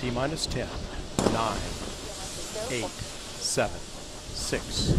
T minus 10, 9, 8, 7, 6,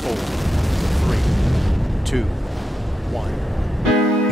4, 3, 2, 1.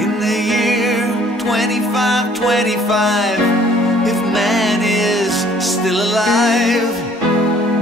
In the year 2525, if man is still alive,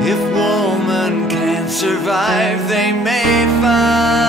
if woman can survive, they may find.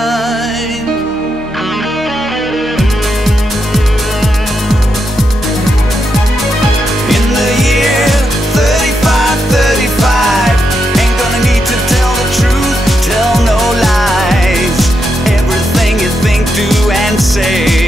and say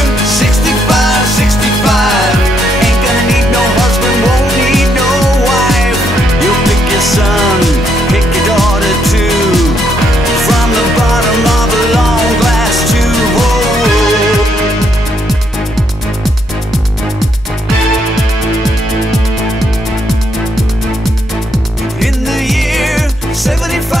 75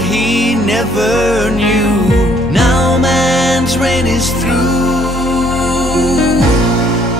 what he never knew. Now man's reign is through,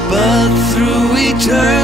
but through eternity.